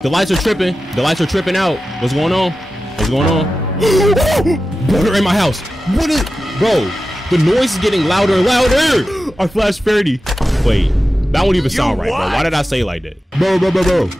The lights are tripping. The lights are tripping out. What's going on? What's going on? bro, they're in my house. What is, bro? The noise is getting louder and louder. I flashed Freddy. Wait, that won't even sound right, bro. Why did I say like that? Bro, bro, bro, bro.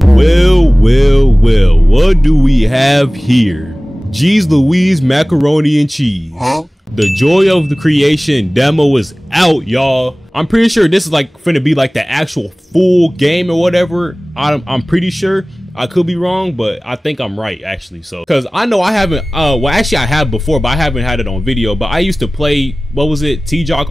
Well, well, well. What do we have here? G's Louise macaroni and cheese. Huh? The Joy of the Creation demo is out, y'all. I'm pretty sure this is like finna be like the actual full game or whatever. I'm, I'm pretty sure. I could be wrong, but I think I'm right actually. So, cause I know I haven't, uh, well actually I have before, but I haven't had it on video, but I used to play, what was it? TJOC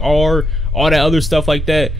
R, all that other stuff like that.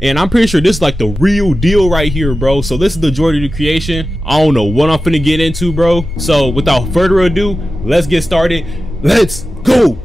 And I'm pretty sure this is like the real deal right here, bro. So this is the Joy of Creation. I don't know what I'm finna get into, bro. So without further ado, let's get started. Let's go.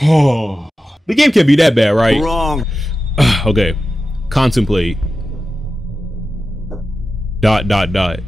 Oh, the game can't be that bad, right? Wrong. okay. Contemplate. Dot, dot, dot.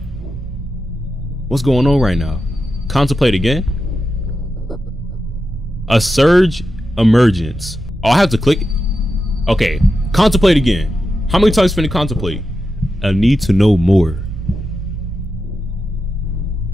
What's going on right now? Contemplate again? A surge emergence. Oh, I have to click. Okay. Contemplate again. How many times finna contemplate? I need to know more.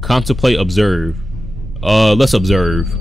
Contemplate, observe. Uh, let's observe.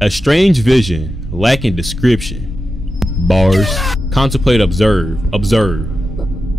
A strange vision, lacking description. Bars. Contemplate, observe. Observe.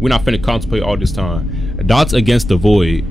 We're not finna contemplate all this time. Dots against the void.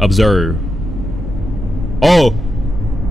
Observe. Oh!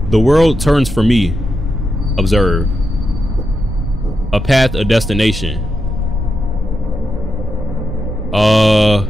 The world turns for me. Observe. A path, a destination. Uh...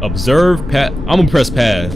Observe path. I'm gonna press path.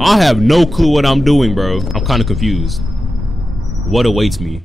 I have no clue what I'm doing, bro. I'm kind of confused. What awaits me?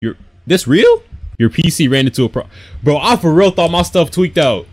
Your this real? Your PC ran into a pro. Bro, I for real thought my stuff tweaked out.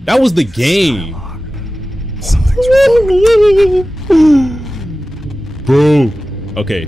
That was the game. bro. Okay.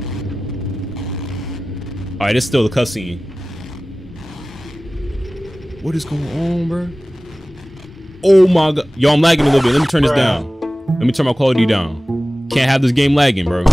Alright, it's still the cutscene. What is going on, bro? Oh my god. Yo, I'm lagging a little bit. Let me turn this down. Let me turn my quality down. Can't have this game lagging, bro.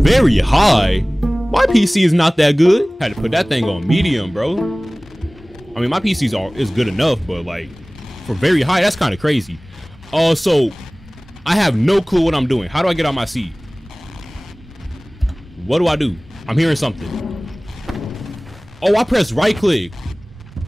Very high. My PC is not that good. Had to put that thing on medium, bro. I mean, my PC's are is good enough, but like for very high, that's kind of crazy. Uh, so I have no clue what I'm doing. How do I get on my seat? What do I do? I'm hearing something. Oh, I press right click.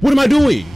What am I doing?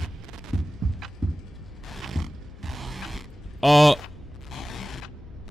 Uh,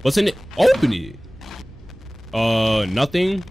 what's in it? Open it. Uh, nothing.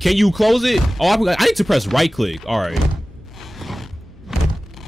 Can you close it? Oh, I, I need to press right click. All right.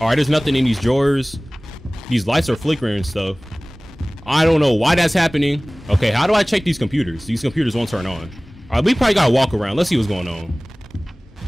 All right, there's nothing in these drawers. These lights are flickering and stuff. I don't know why that's happening. Okay, how do I check these computers? These computers won't turn on. All right, we probably gotta walk around. Let's see what's going on.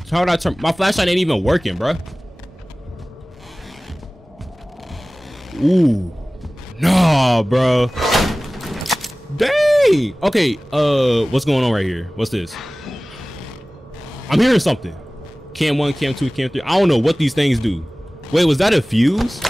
So how do I turn? My flashlight ain't even working, bro. Ooh. Nah, bro. Dang. Okay, uh, what's going on right here? What's this? I'm hearing something. Cam 1, Cam 2, Cam 3. I don't know what these things do. Wait, was that a fuse?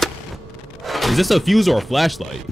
Is this a fuse or a flashlight?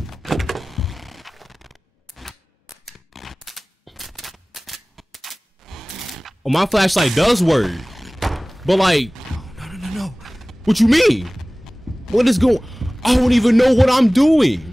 Oh, my flashlight does work. But like... No, no, no, no. What you mean? What is going... I don't even know what I'm doing.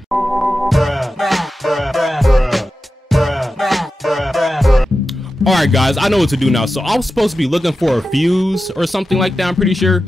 Alright guys, I know what to do now. So I was supposed to be looking for a fuse or something like that, I'm pretty sure.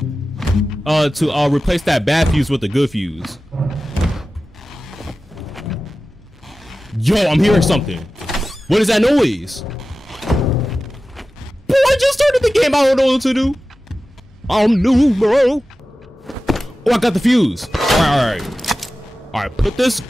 Uh, to uh, replace that bad fuse with a good fuse. Yo, I'm hearing something. What is that noise? Boy, I just started the game. I don't know what to do. I'm new, bro. Oh, I got the fuse. All right, all right. All right, put this,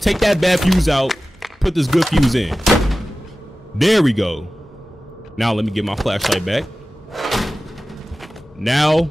take that bad fuse out, put this good fuse in. There we go. Now let me get my flashlight back. Now,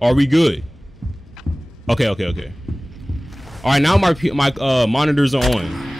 are we good? Okay, okay, okay. All right, now my my uh, monitors are on.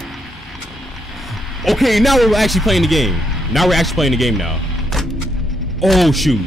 Okay, now we're actually playing the game. Now we're actually playing the game now. Oh shoot.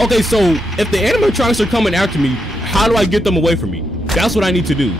Okay, so if the animatronics are coming after me, how do I get them away from me? That's what I need to do.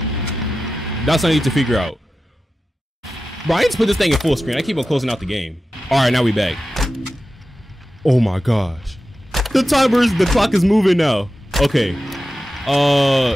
That's what I need to figure out. Bro, put this thing in full screen. I keep on closing out the game. All right, now we back. Oh my gosh. The timer's, the clock is moving now. Okay. Uh,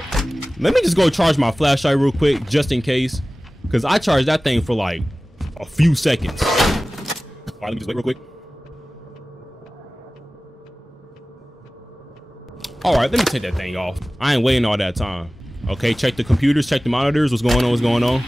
let me just go charge my flashlight real quick, just in case. Because I charged that thing for like a few seconds. All right, let me just wait real quick. All right, let me take that thing off. I ain't waiting all that time. Okay, check the computers, check the monitors. What's going on? What's going on?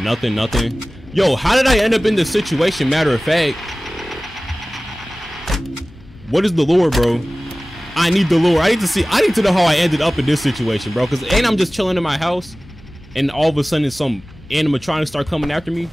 Nothing, nothing. Yo, how did I end up in this situation? Matter of fact, what is the lore, bro? I need the lore. I need to see. I need to know how I ended up in this situation, bro. Because ain't I'm just chilling in my house, and all of a sudden some animatronics start coming after me.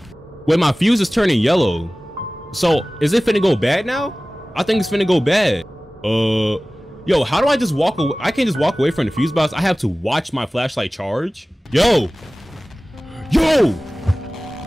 When my fuse is turning yellow. So is it finna go bad now? I think it's finna go bad. Uh, yo, how do I just walk away? I can't just walk away from the fuse box. I have to watch my flashlight charge. Yo, yo,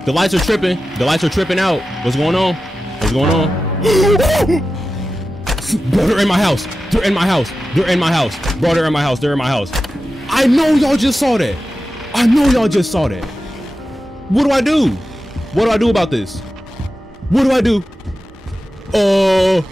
the lights are tripping. The lights are tripping out. What's going on? What's going on? Bro, they're in my house. They're in my house. They're in my house. Bro, they're in my house. They're in my house. I know y'all just saw that. I know y'all just saw that. What do I do? What do I do about this? What do I do? Uh.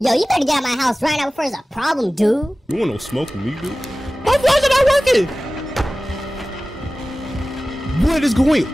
Yo, you better get out of my house right now before there's a problem, dude. You want no smoke from me, dude? My flash is not working! What is going...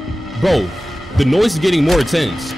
Bro, the noise is getting more intense.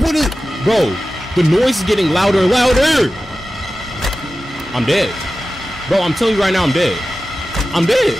What is... Bro, the noise is getting louder and louder! I'm dead. Bro, I'm telling you right now, I'm dead. I'm dead.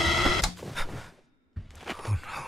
Oh, no.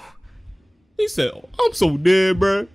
He said, oh, I'm so dead, bro.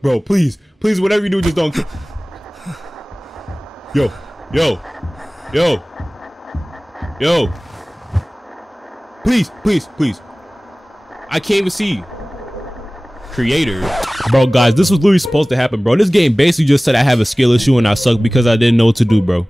Bro, please, please, whatever you do, just don't. Yo, yo, yo, yo. Please, please, please. I can't even see. Creator. Bro, guys, this was literally supposed to happen, bro. This game basically just said I have a skill issue and I suck because I didn't know what to do, bro.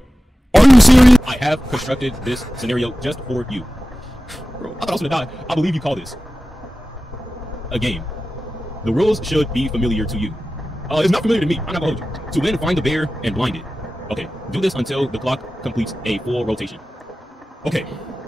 Are you serious? I have constructed this scenario just for you. Bro, I thought I was gonna die. I believe you call this a game. The rules should be familiar to you. Uh, it's not familiar to me. I'm not gonna hold you. To win, find the bear and blind it. Okay, do this until the clock completes a full rotation. Okay,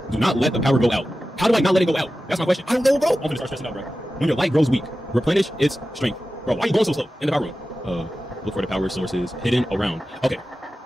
do not let the power go out. How do I not let it go out? That's my question. I don't know, bro. I'm gonna start stressing out, bro. When your light grows weak, replenish its strength. Bro, why are you going so slow in the power room? Uh, look for the power sources hidden around. Okay,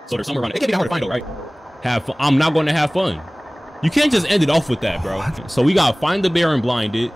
so there's somewhere around it. It can't be that hard to find though, right? Have fun. I'm not going to have fun. You can't just end it off with that, bro. So we gotta find the bear and blind it.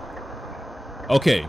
Okay,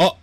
Oh.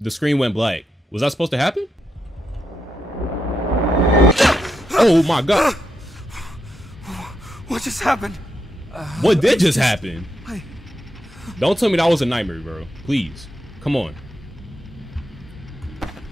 the screen went black. Was that supposed to happen? Oh my god. What just happened? What did just happen? Don't tell me that was a nightmare, bro. Please. Come on.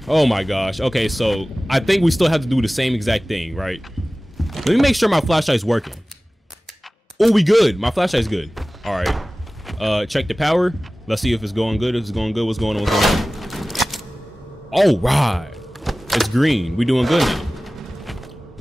Oh my gosh. Okay, so I think we still have to do the same exact thing, right? Let me make sure my flashlight's working. Oh, we good. My flashlight's good. All right. Uh, check the power. Let's see if it's going good. If it's going good, what's going on? What's going on? All right. It's green. We doing good now.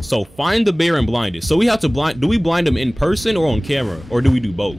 So find the bear and blind it. So we have to blind, do we blind him in person or on camera? Or do we do both?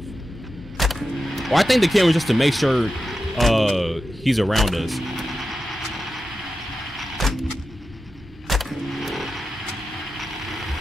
I think the camera just to make sure uh, he's around us.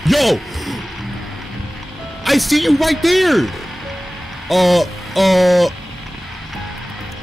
Yo! I see you right there! Uh, uh...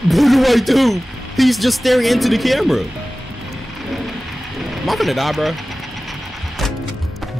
What do I do? He's just staring into the camera. Am I gonna die, bro?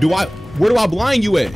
Do I? Where do I blind you at?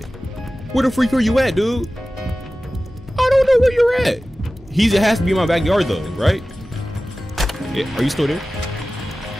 Where the freak are you at, dude? I don't know where you're at. He's it has to be in my backyard though, right? are you still there?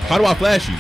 How do I flash you?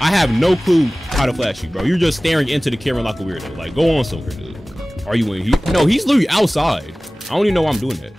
I have no clue how to flash you, bro. You're just staring into the camera like a weirdo. Like, go on somewhere, dude. Are you in here? No, he's literally outside. I don't even know why I'm doing that.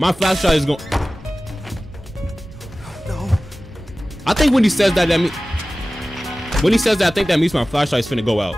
My flashlight is going. No. I think when he says that, that mean, when he says that, I think that means my flashlight's finna go out.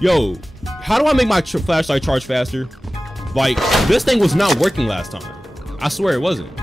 Yo, how do I make my flashlight charge faster? Like, this thing was not working last time. I swear it wasn't.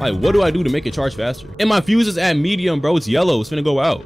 Like, what do I do to make it charge faster? And my fuse is at medium, bro. It's yellow. It's finna go out.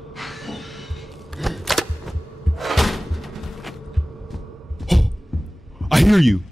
I hear you.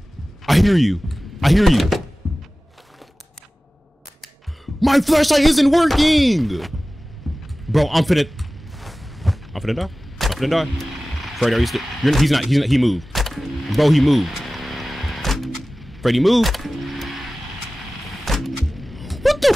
I hear you. I hear you. My flashlight isn't working! Bro, I'm finna... I'm finna die. I'm finna die. Freddy, are you still? He's not. He's not. He moved. Bro, he moved. Freddy, move. What the?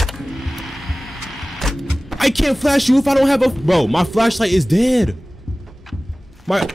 I can't flash you if I don't have a. Bro, my flashlight is dead. My.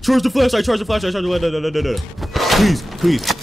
Charge the flashlight, charge the flashlight, charge the flashlight. Please, please.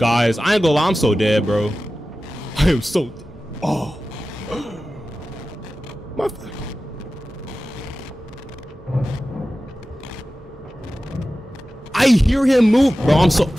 Guys, I ain't gonna lie, I'm so dead, bro. I am so. Oh. My. I hear him move, bro. I'm so.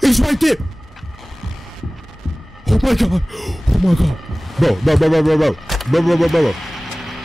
He's right there. Oh my god. Oh my god. Bro, bro, bro, bro, bro, bro. Bro, bro, bro, bro.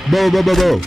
Bro, bro, bro, bro.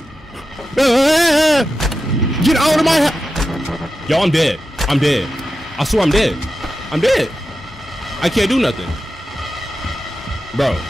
Get out of my house. Yo, I'm dead. I'm dead. I swear I'm dead. I'm dead. I can't do nothing. Bro.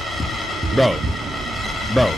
Bro. Bro.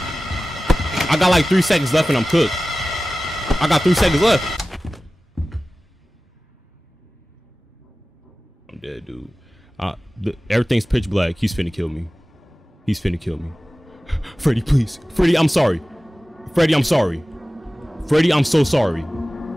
I got like three seconds left and I'm cooked. I got three seconds left. I'm dead, dude. Uh, the, everything's pitch black. He's finna kill me. He's finna kill me. Freddy, please. Freddy, I'm sorry. Freddy, I'm sorry. Freddy, I'm so sorry.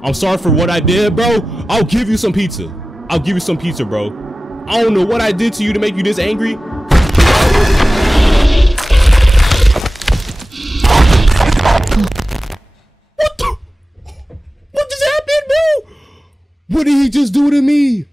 I'm sorry for what I did, bro. I'll give you some pizza. I'll give you some pizza, bro. I don't know what I did to you to make you this angry. What the? What just happened, bro? What did he just do to me?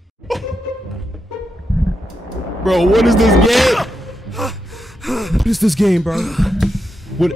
Bro, what is this game? What is this game, bro? What?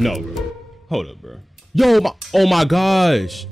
No, bro. Hold up, bro. Yo, my, oh my gosh.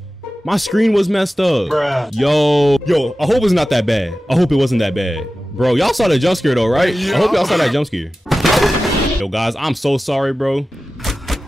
My screen was messed up. Bruh. Yo, yo, I hope it's not that bad. I hope it wasn't that bad. Bro, y'all saw the jump scare though, right? I hope y'all saw that jump scare. Yo, guys, I'm so sorry, bro.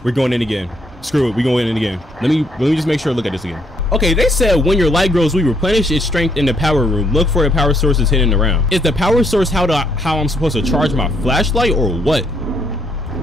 We're going in again. Screw it, we going in again. Let me let me just make sure look at this again. Okay, they said when your light grows, we replenish its strength in the power room. Look for the power sources hidden around. Is the power source how to how I'm supposed to charge my flashlight or what?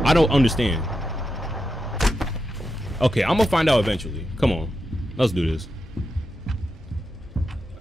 I don't understand. Okay, I'm gonna find out eventually. Come on, let's do this.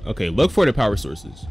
Okay, look for the power sources.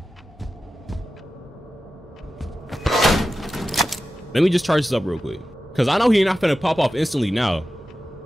Let me just charge this up real quick. Cause I know he's not finna pop off instantly now.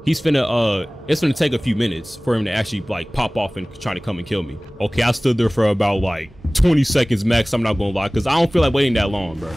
He's finna, uh, it's gonna take a few minutes for him to actually like pop off and try to come and kill me. Okay, I stood there for about like 20 seconds max, I'm not gonna lie, cause I don't feel like waiting that long, bro.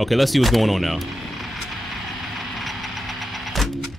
Okay, let's see what's going on now.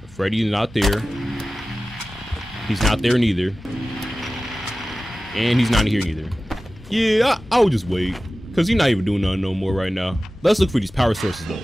Freddy's not there. He's not there neither. And he's not here neither. Yeah, I, I'll just wait. Cause he's not even doing nothing no more right now. Let's look for these power sources though.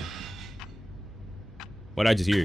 What I just hear?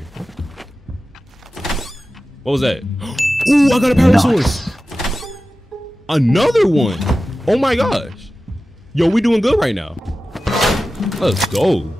What was that? Ooh, I got a power Nice. source. Another one. Oh my gosh. Yo, we doing good right now. Let's go.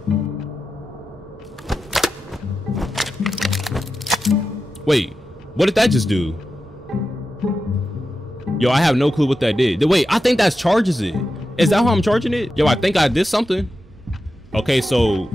Wait, what did that just do? Yo, I have no clue what that did. The wait, I think that's charges it. Is that how I'm charging it? Yo, I think I did something. Okay, so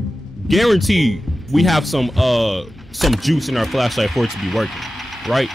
guarantee we have some uh some juice in our flashlight for it to be working, right?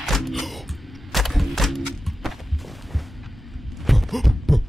Bro, bro, bro,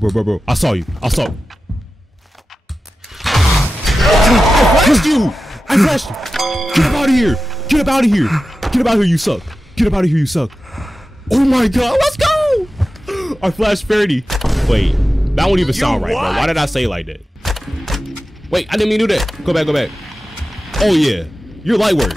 bro, bro, bro. I saw you. I saw. You. I flashed you. I flashed you. Get up out of here. Get up out of here. Get up out of here. You suck. Get up out of here. You suck. Oh my god. Let's go. I flashed Freddy. Wait, that won't even sound right, bro. Why did I say like that? Wait, I didn't mean to do that. Go back, go back. Oh yeah, you're light work.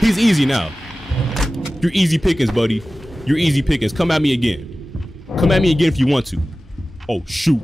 He's easy now. You're easy pickings, buddy. You're easy pickings. Come at me again. Come at me again if you want to. Oh shoot.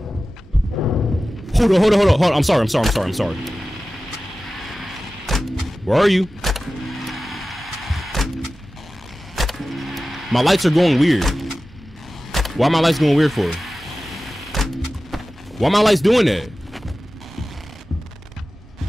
Hold on, hold on, hold on, hold on. I'm sorry, I'm sorry, I'm sorry, I'm sorry. Where are you? My lights are going weird. Why are my lights going weird for? Why my lights doing that?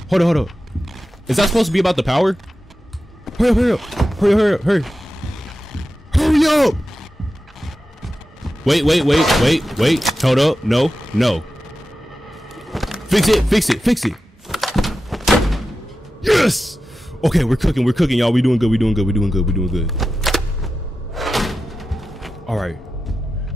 Hold on, hold on. Is that supposed to be about the power? Hurry up, hurry up. Hurry up, hurry up, hurry. Hurry up! Wait, wait, wait, wait, wait. Hold up. No, no. Fix it, fix it, fix it. Yes! Okay, we're cooking, we're cooking, y'all. We doing good, we doing good, we doing good, we doing good. All right.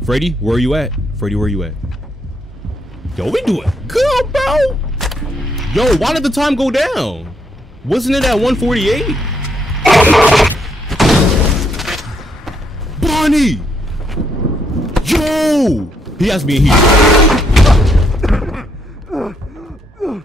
Freddy, where are you at? Freddy, where are you at? Yo, we doing good, bro. Yo, why did the time go down? Wasn't it at 148? Bonnie! Yo! He has me in here.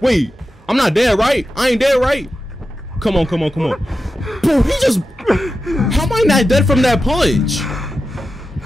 Wait, I'm not dead, right? I ain't dead, right? Come on, come on, come on. Bro, he just... How am I not dead from that punch?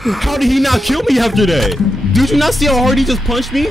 How did he not kill me after that? Did you not see how hard he just punched me?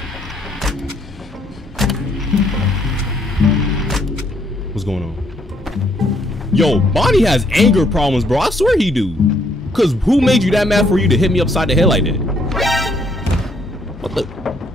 What's going on? Yo, Bonnie has anger problems, bro. I swear he do. Cause who made you that mad for you to hit me upside the head like that? What the?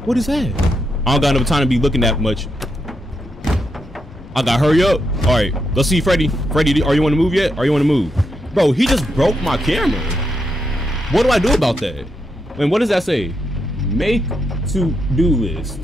What is that? I don't got enough time to be looking that much. I gotta hurry up. All right, let's see Freddy. Freddy, are you on the move yet? Are you on the move? Bro, he just broke my camera. What do I do about that? And what does that say? Make to-do list.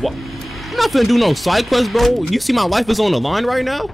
What? I'm not finna do no side quest, bro. You see my life is on the line right now?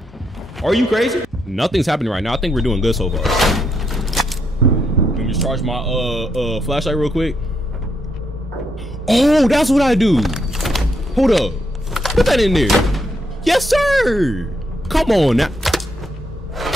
Are you crazy? Nothing's happening right now. I think we're doing good so far. Let me just charge my uh uh flashlight real quick. Oh, that's what I do. Hold up. Put that in there. Yes, sir. Come on now.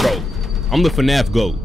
Bro, I'm the FNAF GOAT.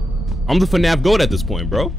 I'm the FNAF GOAT at this point, bro.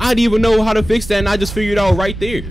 I didn't even know how to fix that and I just figured out right there.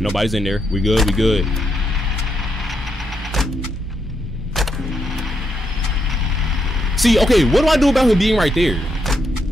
Nobody's in there. We good, we good. See, okay, what do I do about him being right there?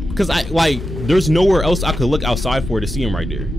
Because I, like, there's nowhere else I could look outside for to see him right there.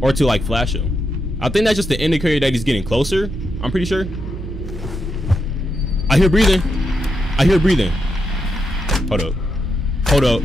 Or to, like, flash him. I think that's just the indicator that he's getting closer. I'm pretty sure. I hear breathing. I hear breathing. Hold up. Hold up.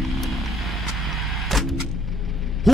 Who?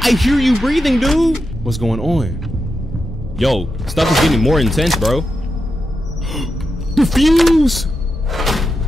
I hear you breathing, dude. What's going on? Yo, stuff is getting more intense, bro. the fuse!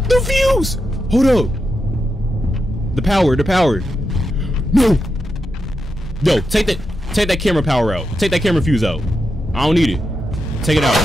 The fuse! Hold up. The power, the power. No! Yo, take that take that camera power out. Take that camera fuse out. I don't need it. Take it out.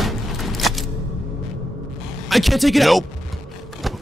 I can't take it out! nope. out.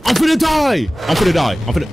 I'm finna die. I'm finna die. I'm finna.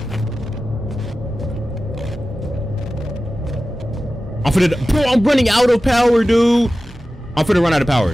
I'm finna. Bro, I'm running out of power, dude. I'm finna run out of power.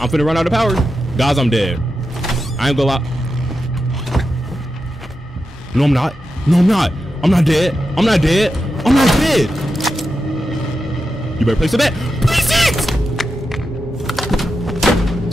I'm finna run out of power. Guys, I'm dead. I ain't gonna lie. No, I'm not. No, I'm not. I'm not dead. I'm not dead. I'm not dead. You better place a bet. Place!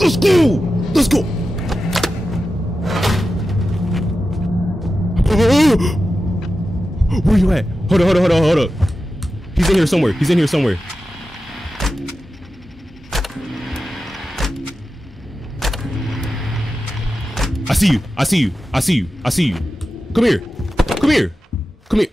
Let's go! Let's go! Where you at? Hold on, hold on, hold on, hold on. He's in here somewhere. He's in here somewhere. I see you. I see you. I see you. I see you. Come here. Come here. Come here.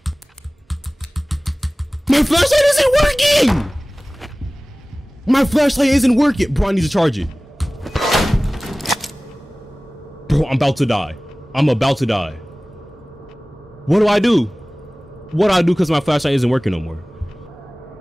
My flashlight isn't working! My flashlight isn't working. Bro, I need to charge it. Bro, I'm about to die. I'm about to die. What do I do? What do I do because my flashlight isn't working no more?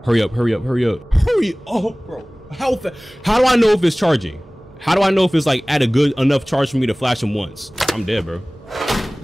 Hurry up, hurry up, hurry up. Hurry up, bro. How, how do I know if it's charging? How do I know if it's like at a good enough charge for me to flash him once? I'm dead, bro.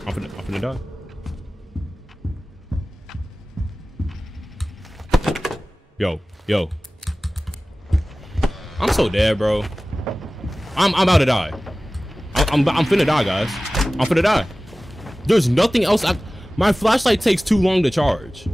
I'm finna, I'm finna die. Yo, yo. I'm so dead, bro. I'm, I'm about to die. I'm, I'm, I'm finna die, guys. I'm finna die. There's nothing else. I, my flashlight takes too long to charge.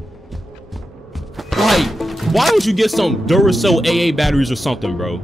Like, why don't you get some Duracell AA batteries or something, bro?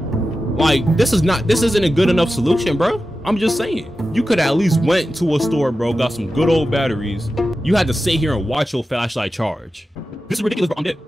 Like, this is not, this isn't a good enough solution, bro. I'm just saying. You could at least went to a store, bro, got some good old batteries. You had to sit here and watch your flashlight charge. This is ridiculous, bro. I'm dead.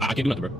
I, I can't do nothing, bro.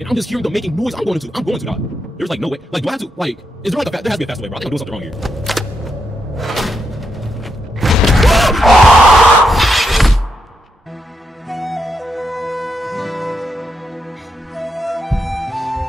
And I'm just hearing them making noise. I'm going to, I'm going to die. There's like no way. Like, do I have to, like, is there like a, there has to be a faster way, bro. I think I'm doing something wrong here.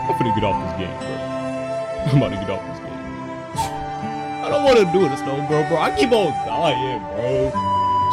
I'm finna get off this game, bro. I'm about to get off this game. I don't want to do this though, bro, bro. I keep on dying, bro.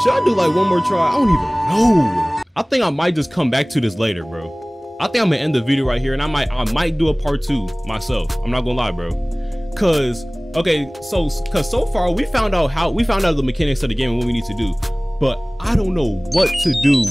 Should I do like one more try? I don't even know. I think I might just come back to this later, bro. I think I'm gonna end the video right here and I might I might do a part two myself. I'm not gonna lie, bro. Cause Okay, so cause so far we found out how we found out the mechanics of the game and what we need to do, but I don't know what to do.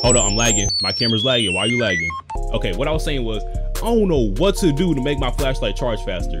Hold on, I'm lagging. My camera's lagging. Why are you lagging? Okay, what I was saying was I don't know what to do to make my flashlight charge faster.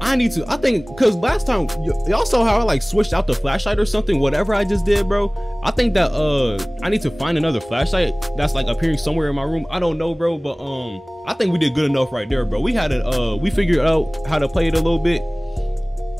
I need to, I think, cause last time y'all saw how I like switched out the flashlight or something, whatever I just did, bro. I think that uh I need to find another flashlight that's like appearing somewhere in my room. I don't know, bro, but um I think we did good enough right there, bro. We had it, uh we figured out how to play it a little bit,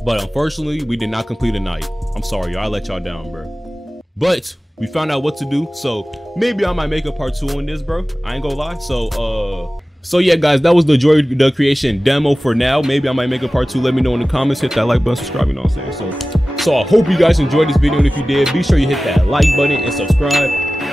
but unfortunately we did not complete a night. I'm sorry, y'all. I let y'all down, bro. But we found out what to do, so maybe I might make a part two on this, bro. I ain't gonna lie. So uh so yeah, guys, that was the Joy the Creation demo for now. Maybe I might make a part two. Let me know in the comments. Hit that like button, subscribe, you know what I'm saying? So, so I hope you guys enjoyed this video. And if you did, be sure you hit that like button and subscribe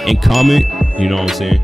and comment. You know what I'm saying?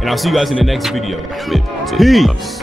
And I'll see you guys in the next video. Peace.